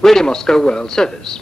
Radio Moscow World Service.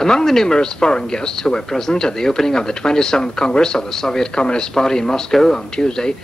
Among the numerous foreign guests who were present at the opening of the 27th Congress of the Soviet Communist Party in Moscow on Tuesday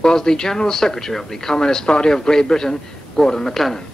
was the General Secretary of the Communist Party of Great Britain, Gordon MacLennan.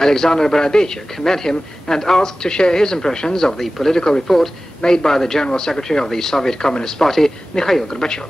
Alexander Barabaychuk met him and asked to share his impressions of the political report made by the General Secretary of the Soviet Communist Party, Mikhail Gorbachev.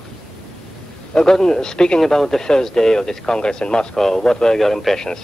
Uh, Gordon, speaking about the first day of this Congress in Moscow, what were your impressions?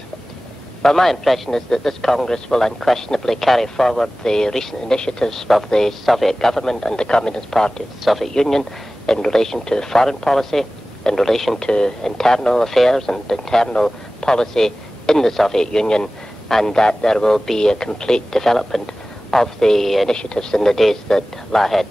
Well, my impression is that this Congress will unquestionably carry forward the recent initiatives of the Soviet government and the Communist Party of the Soviet Union in relation to foreign policy, in relation to internal affairs and internal policy in the Soviet Union, and that there will be a complete development of the initiatives in the days that lie ahead.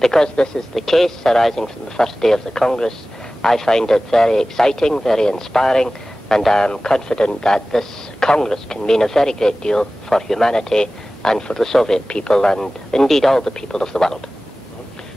Because this is the case arising from the first day of the Congress, I find it very exciting, very inspiring, and I'm confident that this Congress can mean a very great deal for humanity and for the Soviet people and indeed all the people of the world.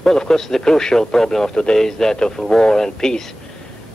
Well, of course, the crucial problem of today is that of war and peace.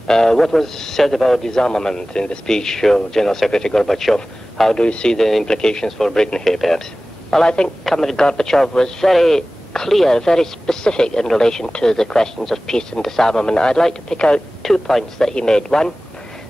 Uh, what was said about disarmament in the speech of General Secretary Gorbachev? How do you see the implications for Britain here, perhaps? Well, I think Comrade Gorbachev was very clear, very specific in relation to the questions of peace and disarmament. I'd like to pick out two points that he made. One,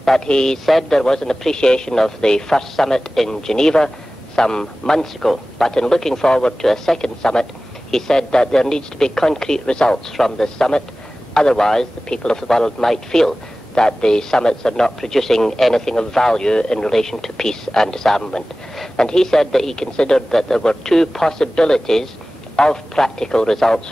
that he said there was an appreciation of the first summit in Geneva some months ago, but in looking forward to a second summit, he said that there needs to be concrete results from this summit. Otherwise, the people of the world might feel that the summits are not producing anything of value in relation to peace and disarmament. And he said that he considered that there were two possibilities of practical results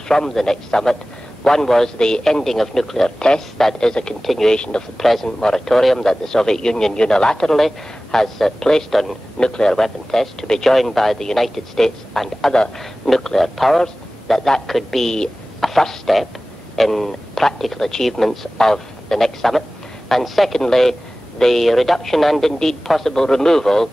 from the next summit. One was the ending of nuclear tests, that is a continuation of the present moratorium that the Soviet Union unilaterally has uh, placed on nuclear weapon tests to be joined by the United States and other nuclear powers, that that could be a first step in practical achievements of the next summit. And secondly, the reduction and indeed possible removal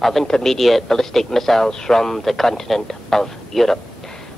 of intermediate ballistic missiles from the continent of Europe.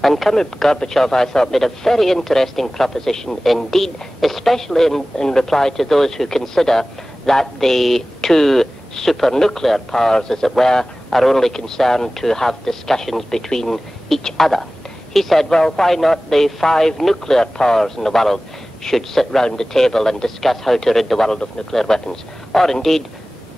And Comrade Gorbachev, I thought, made a very interesting proposition indeed, especially in, in reply to those who consider that the two super-nuclear powers, as it were, are only concerned to have discussions between each other. He said, well, why not the five nuclear powers in the world should sit round the table and discuss how to rid the world of nuclear weapons? Or indeed,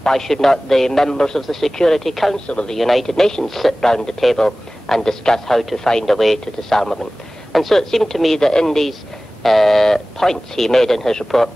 why should not the members of the Security Council of the United Nations sit round the table and discuss how to find a way to disarmament? And so it seemed to me that in these uh, points he made in his report,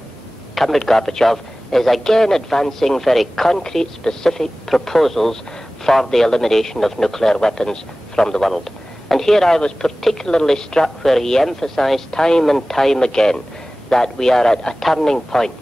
Comrade Gorbachev is again advancing very concrete, specific proposals for the elimination of nuclear weapons from the world. And here I was particularly struck where he emphasized time and time again that we are at a turning point.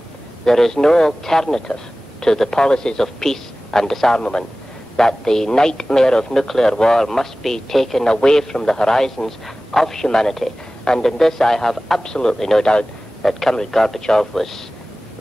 There is no alternative to the policies of peace and disarmament, that the nightmare of nuclear war must be taken away from the horizons of humanity. And in this I have absolutely no doubt that Comrade Gorbachev was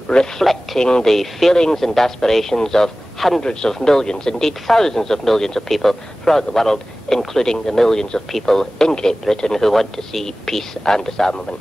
reflecting the feelings and aspirations of hundreds of millions, indeed thousands of millions of people throughout the world, including the millions of people in Great Britain who want to see peace and disarmament.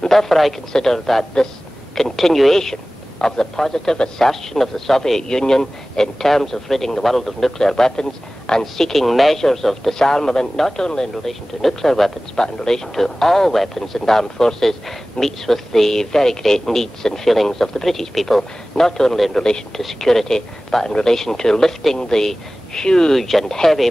And therefore I consider that this continuation of the positive assertion of the Soviet Union in terms of ridding the world of nuclear weapons and seeking measures of disarmament, not only in relation to nuclear weapons, but in relation to all weapons and armed forces, meets with the very great needs and feelings of the British people, not only in relation to security, but in relation to lifting the huge and heavy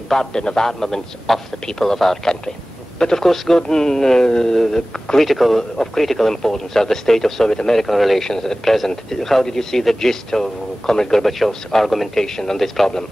burden of armaments off the people of our country. But of course, Gordon, uh, critical of critical importance are the state of Soviet-American relations at present. How did you see the gist of Comrade Gorbachev's argumentation on this problem?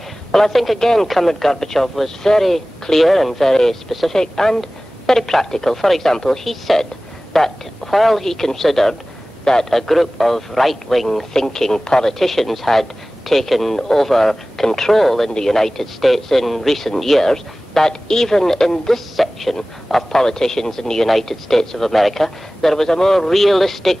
Well, I think again, Comrade Gorbachev was very clear and very specific and very practical. For example, he said that while he considered that a group of right-wing thinking politicians had taken over control in the United States in recent years, that even in this section of politicians in the United States of America, there was a more realistic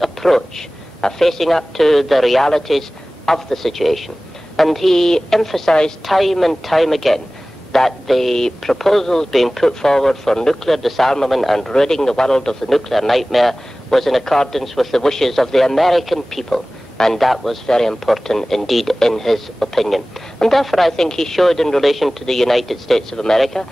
approach, uh, facing up to the realities of the situation. And he emphasized time and time again that the proposals being put forward for nuclear disarmament and ridding the world of the nuclear nightmare was in accordance with the wishes of the American people and that was very important indeed in his opinion. And therefore I think he showed in relation to the United States of America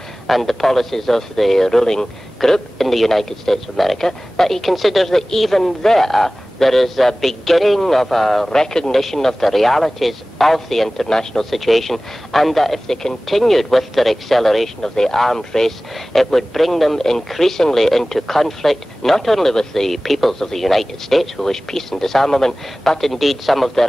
and the policies of the ruling group in the United States of America that he considers that even there there is a beginning of a recognition of the realities of the international situation, and that if they continued with their acceleration of the arms race, it would bring them increasingly into conflict, not only with the peoples of the United States who wish peace and disarmament, but indeed some of their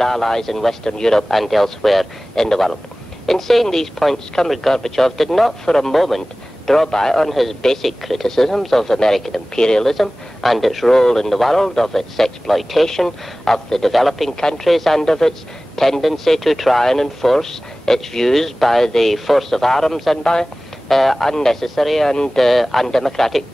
allies in Western Europe and elsewhere in the world. In saying these points, Comrade Gorbachev did not for a moment draw by on his basic criticisms of American imperialism and its role in the world, of its exploitation of the developing countries and of its tendency to try and enforce its views by the force of arms and by uh, unnecessary and uh, undemocratic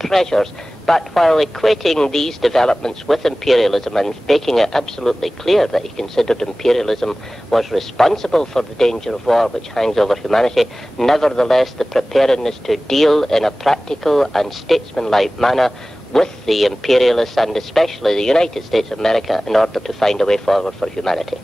pressures. But while equating these developments with imperialism and making it absolutely clear that he considered imperialism was responsible for the danger of war which hangs over humanity, nevertheless the preparedness to deal in a practical and statesmanlike manner with the imperialists and especially the United States of America in order to find a way forward for humanity.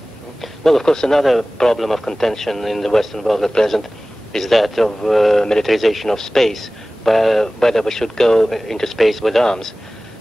Well, of course, another problem of contention in the Western world at present is that of uh, militarization of space whether we should go into space with arms.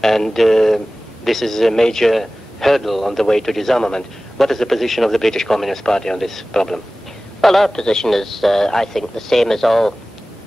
And uh, this is a major hurdle on the way to disarmament. What is the position of the British Communist Party on this problem? Well, our position is, uh, I think, the same as all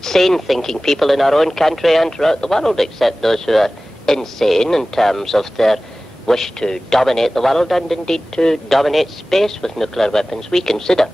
sane-thinking people in our own country and throughout the world, except those who are insane in terms of their wish to dominate the world and indeed to dominate space with nuclear weapons. We consider,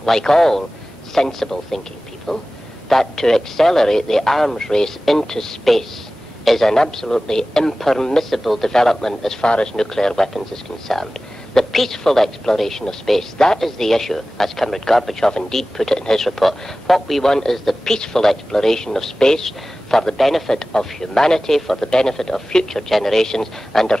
like all sensible thinking people, that to accelerate the arms race into space is an absolutely impermissible development as far as nuclear weapons is concerned. The peaceful exploration of space, that is the issue, as Comrade Gorbachev indeed put it in his report. What we want is the peaceful exploration of space for the benefit of humanity, for the benefit of future generations, and are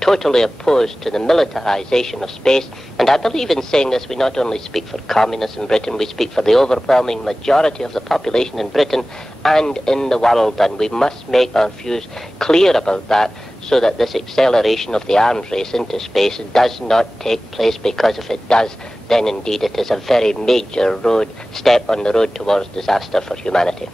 totally opposed to the militarization of space. And I believe in saying this, we not only speak for communists in Britain, we speak for the overwhelming majority of the population in Britain and in the world, and we must make our views clear about that so that this acceleration of the arms race into space does not take place because if it does, then indeed it is a very major road step on the road towards disaster for humanity.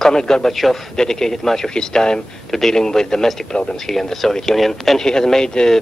Comrade Gorbachev dedicated much of his time to dealing with domestic problems here in the Soviet Union, and he has made uh,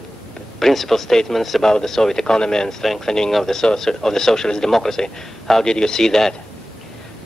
principal statements about the Soviet economy and strengthening of the, so of the socialist democracy. How did you see that?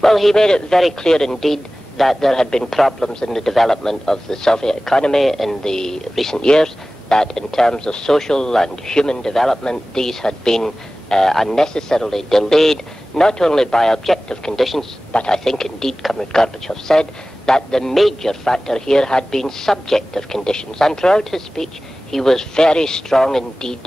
Well, he made it very clear indeed that there had been problems in the development of the Soviet economy in the recent years, that in terms of social and human development, these had been uh, unnecessarily delayed, not only by objective conditions, but I think indeed Comrade Gorbachev said that the major factor here had been subjective conditions. And throughout his speech, he was very strong indeed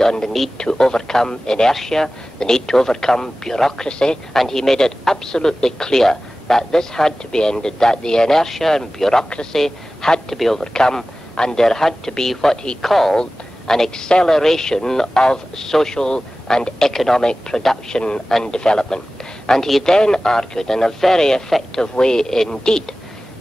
on the need to overcome inertia, the need to overcome bureaucracy, and he made it absolutely clear that this had to be ended, that the inertia and bureaucracy had to be overcome, and there had to be what he called an acceleration of social and economic production and development. And he then argued in a very effective way indeed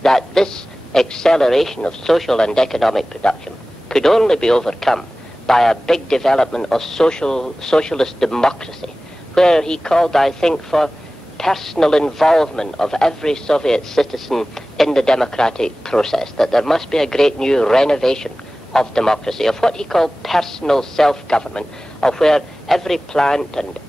that this acceleration of social and economic production could only be overcome by a big development of social socialist democracy, where he called, I think, for personal involvement of every Soviet citizen in the democratic process, that there must be a great new renovation of democracy, of what he called personal self-government, of where every plant and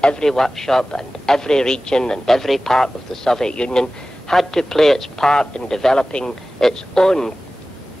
every workshop and every region and every part of the Soviet Union had to play its part in developing its own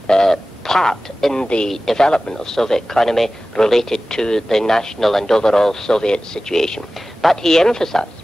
uh, part in the development of Soviet economy related to the national and overall Soviet situation. But he emphasized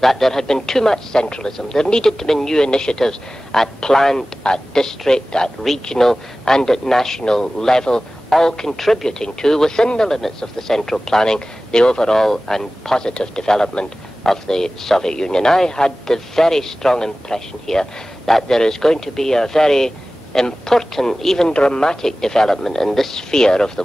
that there had been too much centralism. There needed to be new initiatives at plant, at district, at regional, and at national level, all contributing to, within the limits of the central planning, the overall and positive development of the Soviet Union. I had the very strong impression here that there is going to be a very important, even dramatic development in this sphere of the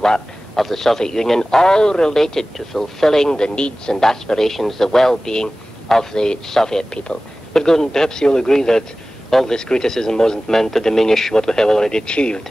work of the Soviet Union, all related to fulfilling the needs and aspirations, the well-being of the Soviet people. But Gordon, perhaps you'll agree that all this criticism wasn't meant to diminish what we have already achieved.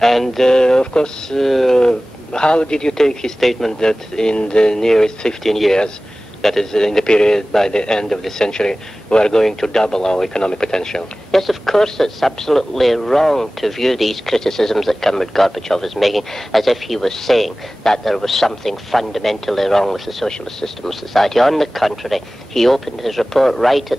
And uh, of course, uh, how did you take his statement that in the nearest 15 years, that is in the period by the end of the century, we are going to double our economic potential. Yes, of course, it's absolutely wrong to view these criticisms that Comrade Gorbachev is making as if he was saying that there was something fundamentally wrong with the socialist system of society. On the contrary, he opened his report right at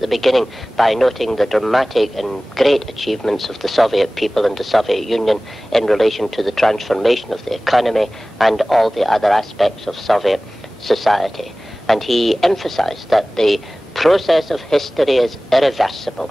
the beginning by noting the dramatic and great achievements of the Soviet people and the Soviet Union in relation to the transformation of the economy and all the other aspects of Soviet society and he emphasized that the process of history is irreversible,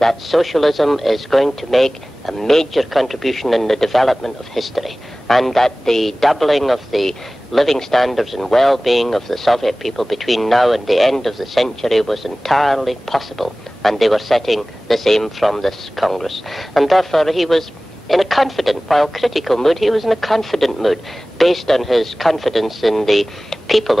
that socialism is going to make a major contribution in the development of history, and that the doubling of the living standards and well-being of the Soviet people between now and the end of the century was entirely possible, and they were setting the same from this Congress. And therefore he was in a confident, while critical mood, he was in a confident mood, based on his confidence in the people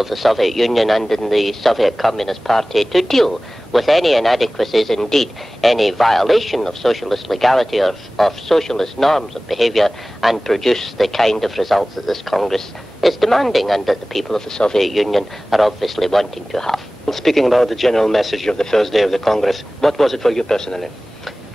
of the Soviet Union and in the Soviet Communist Party to deal with any inadequacies, indeed any violation of socialist legality or of socialist norms of behavior, and produce the kind of results that this Congress is demanding and that the people of the Soviet Union are obviously wanting to have. Speaking about the general message of the first day of the Congress, what was it for you personally?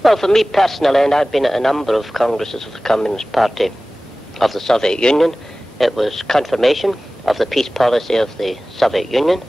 Well, for me personally, and I've been at a number of congresses of the Communist Party of the Soviet Union, it was confirmation of the peace policy of the Soviet Union,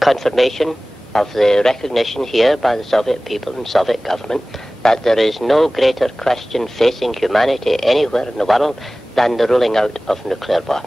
confirmation of the recognition here by the Soviet people and Soviet government that there is no greater question facing humanity anywhere in the world than the ruling out of nuclear war.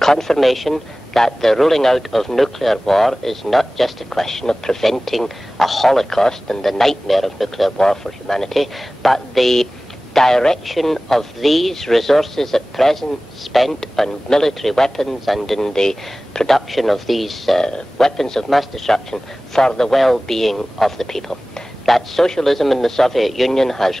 Confirmation that the ruling out of nuclear war is not just a question of preventing a holocaust and the nightmare of nuclear war for humanity, but the direction of these resources at present spent on military weapons and in the production of these uh, weapons of mass destruction for the well-being of the people. That socialism in the Soviet Union has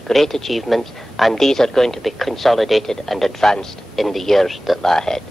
great achievements and these are going to be consolidated and advanced in the years that lie ahead.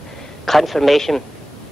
Confirmation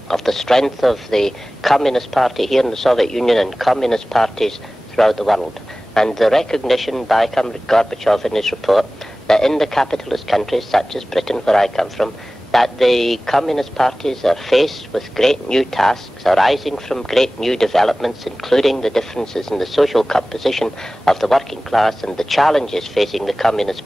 of the strength of the Communist Party here in the Soviet Union and Communist parties throughout the world, and the recognition by Comrade Gorbachev in his report that in the capitalist countries such as Britain, where I come from, that the communist parties are faced with great new tasks arising from great new developments, including the differences in the social composition of the working class and the challenges facing the Communist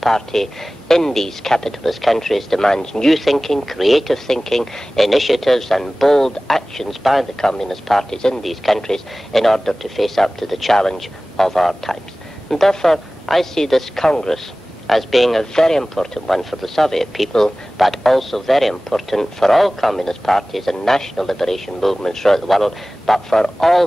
Party in these capitalist countries demands new thinking, creative thinking, initiatives and bold actions by the Communist parties in these countries in order to face up to the challenge of our times. And therefore, I see this Congress as being a very important one for the Soviet people, but also very important for all communist parties and national liberation movements throughout the world, but for all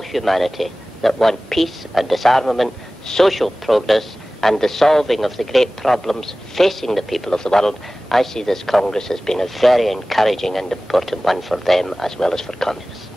humanity that want peace and disarmament, social progress, and the solving of the great problems facing the people of the world, I see this Congress as being a very encouraging and important one for them as well as for communists.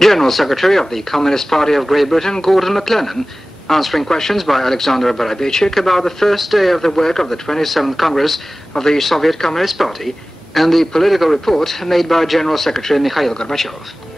General Secretary of the Communist Party of Great Britain, Gordon MacLennan, answering questions by Alexander Barabichik about the first day of the work of the 27th Congress of the Soviet Communist Party and the political report made by General Secretary Mikhail Gorbachev.